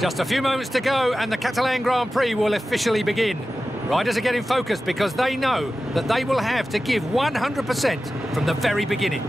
Just a few moments to go and the Catalan Grand Prix will officially begin. Riders are getting focused because they know that they will have to give 100% from the very beginning.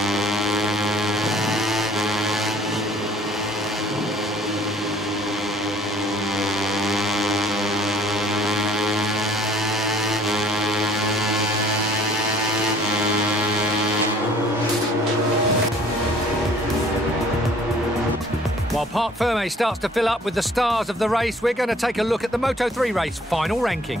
While Parc Ferme starts to fill up with the stars of the race, we're going to take a look at the Moto3 race final ranking.